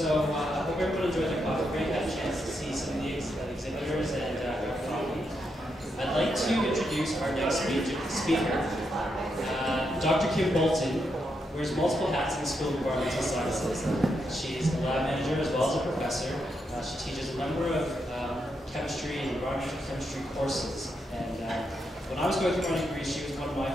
So uh, I hope everyone enjoyed the coffee break. Had a chance to see some of the ex- uh, exhibitors and uh, I'd like to introduce our next speaker, uh, Dr. Kim Bolton wears multiple hats in the School of Environmental Sciences. She's a lab manager as well as a professor. Uh, she teaches a number of um, chemistry and environmental chemistry courses. And uh, when I was going through my degree, she was one of my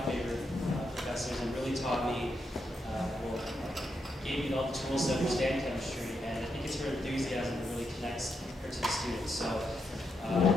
favorite uh, professors and really taught me, uh, well, gave me all the tools to understand chemistry and I think it's her enthusiasm that really connects her to the students. So uh,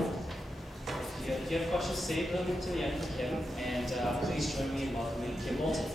if, you have, if, you have, questions, save them to the end for Kim, and uh, please join me in welcoming Kim Bolton.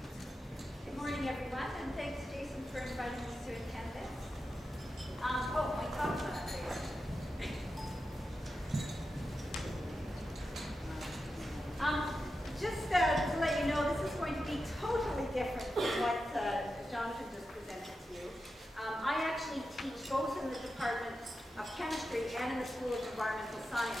Chemistry and in the School of Environmental Science.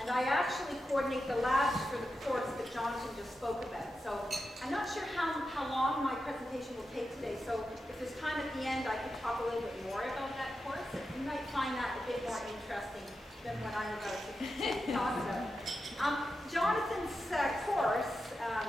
And I actually coordinate the labs for the course that Jonathan just spoke about. So I'm not sure how, how long my presentation will take today. So if there's time at the end, I could talk a little bit more about that course. You might find that a bit more interesting than what I'm about to talk about. Um, Jonathan's uh, course, um,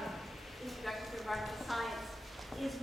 Introduction to Environmental Science, is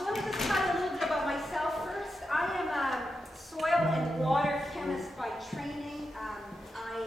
so let me just tell you a little bit about myself first. I am a soil and water chemist by training. Um, I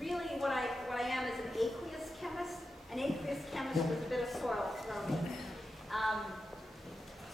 really, what I, what I am is an aqueous chemist, an aqueous chemist with a bit of soil thrown in. Um,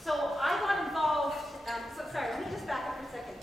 so I got involved, um, so sorry, let me just back up for a second.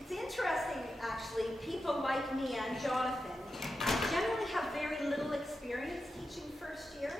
It's interesting, actually, people like me and Jonathan uh, generally have very little experience teaching first year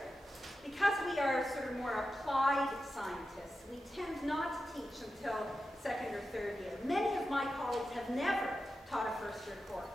because we are sort of more applied scientists we tend not to teach until second or third year. Many of my colleagues have never taught a first year course.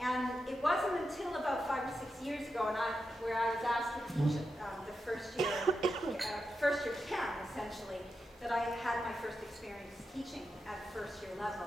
And it wasn't until about five or six years ago and I, where I was asked to teach um, the first year, uh, first year chem essentially, that I had my first experience teaching at first year level.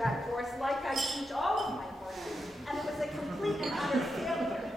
that course like I teach all of my courses, and it was a complete and utter failure.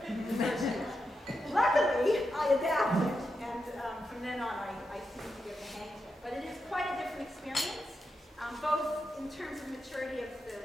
Luckily, I adapted, and um, from then on, I, I seem to get the hang of it. But it is quite a different experience, um, both in terms of maturity of, the,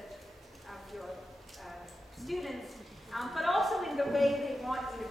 of your uh, students, um, but also in the way they want you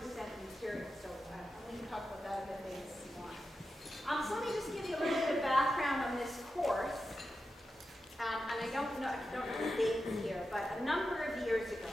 don't know, I don't know the date here, but a number of years ago,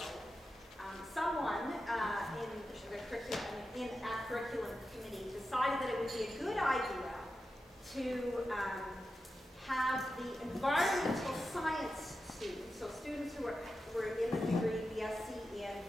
um, someone uh, in the curriculum, in our curriculum committee decided that it would be a good idea to um, have the environmental science students, so students who were in the degree BSc, ENV,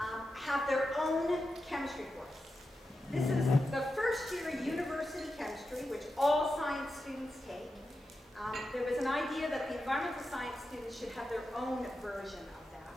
um, have their own chemistry course. This is the first year of university chemistry, which all science students take, um, there was an idea that the environmental science students should have their own version of that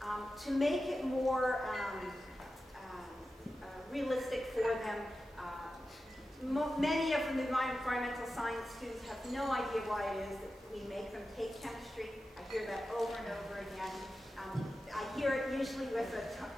um, to make it more um, um, uh, realistic for them. Uh, many of the environmental science students have no idea why it is that we make them take chemistry. I hear that over and over again. Um, I hear it usually with a,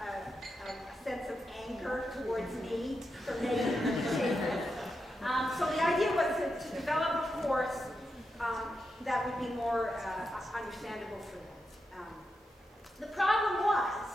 sense of anger towards me for making them take Um, so the idea was to, to develop a course understandable for them. Um, the problem was,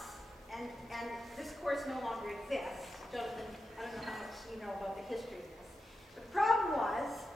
and, and this course no longer exists, Jonathan, I don't know how much you know about the history of this, the problem was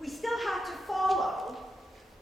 we still had to follow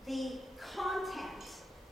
the content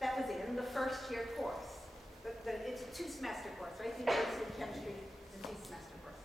that was in the first year course. The, the, it's a two semester course, right? The University of Chemistry is a two semester course.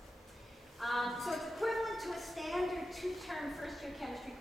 Um, so it's equivalent to a standard two term first year chemistry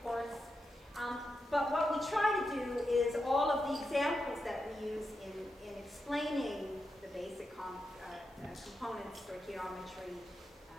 explaining the basic uh, uh, components for geometry,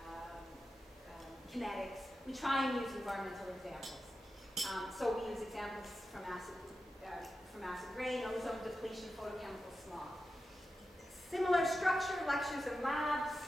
um, um, kinetics, we try and use environmental examples. Um, so we use examples from acid, uh, from acid rain, ozone depletion, photochemical smog. Similar structure lectures and labs,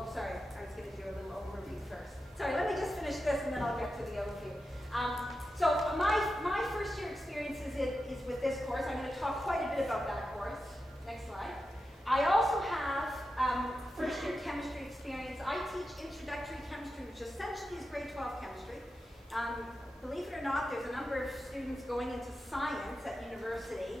there's a number of students going into science at university,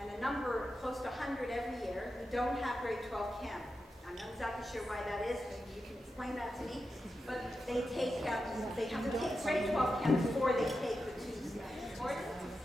and a number, close to 100 every year, who don't have grade 12 chem. I'm not exactly sure why that is, maybe you can explain that to me, but they take, um, they have to take grade 12 chem before they take the two.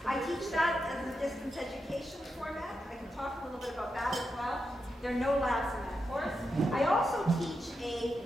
I teach that as a distance education format. I can talk a little bit about that as well. There are no labs in that course. I also teach a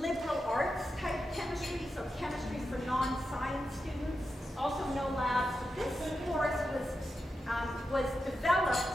liberal arts type chemistry, so chemistry for non-science students. Also no labs. This course was um, was developed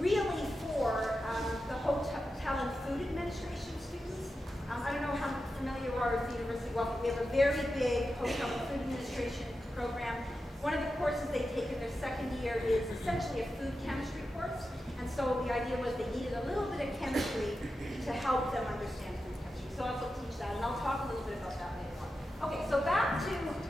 really for um, the hotel and food administration students. Um, I don't know how familiar you are with the University of Guelph. We have a very big hotel and food administration program. One of the courses they take in their second year is essentially a food chemistry course. And so the idea was they needed a little bit of chemistry to help them understand food chemistry. So I'll also teach that, and I'll talk a little bit about that later on. Okay, so back to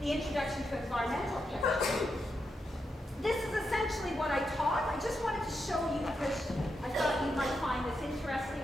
the introduction to environmental chemistry. This is essentially what I taught. I just wanted to show you because I thought you might find this interesting.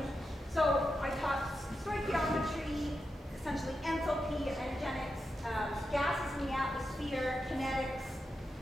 So I taught stoichiometry, essentially enthalpy, energetics, um, gases in the atmosphere, kinetics,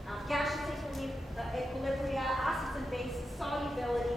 um, gaseous uh, equilibria, acids and bases, solubility,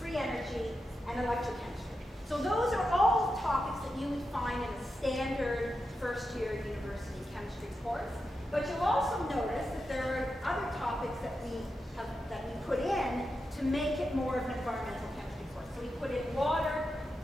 free energy, and electrochemistry. So those are all topics that you would find in a standard first year university chemistry course. But you'll also notice that there are other topics that we have that we put in to make it more of an environmental chemistry course. So we put in water,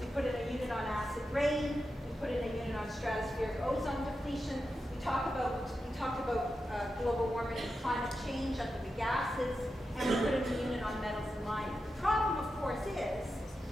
we put in a unit on acid rain, we put in a unit on stratospheric ozone depletion. We talk about we talked about uh, global warming and climate change under the gases, and we put in a unit on metals and mining. The problem, of course, is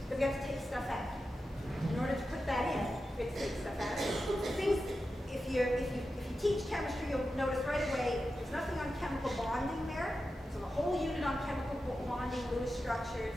that we have to take stuff out. In order to put that in, we have to take stuff out. Things, if you if you if you teach chemistry, you'll notice right away there's nothing on chemical bonding there. So the whole unit on chemical bonding, Lewis structures,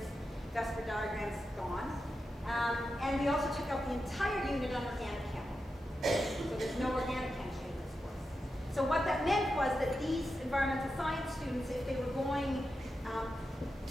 VSEPR diagrams gone. Um, and we also took out the entire unit on organic chem. So there's no organic chemistry in this course. So what that meant was that these environmental science students, if they were going um,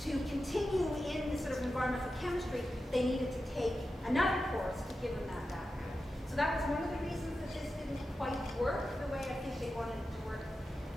to continue in this sort of environmental chemistry, they needed to take another course to give them that background. So that was one of the reasons that this didn't quite work the way I think they wanted it to work.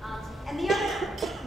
Um, and the other,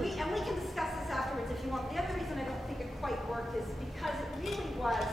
we, and we can discuss this afterwards if you want. The other reason I don't think it quite worked is because it really was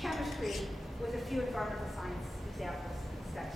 chemistry with a few environmental science examples instead.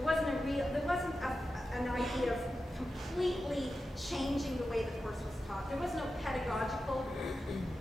There wasn't a real, there wasn't a, an idea of completely changing the way the course was taught. There was no pedagogical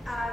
uh,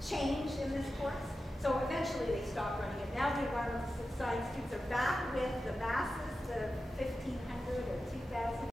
change in this course. So eventually they stopped running it. Now the environmental science students are back with the masses, the 1500 or 2000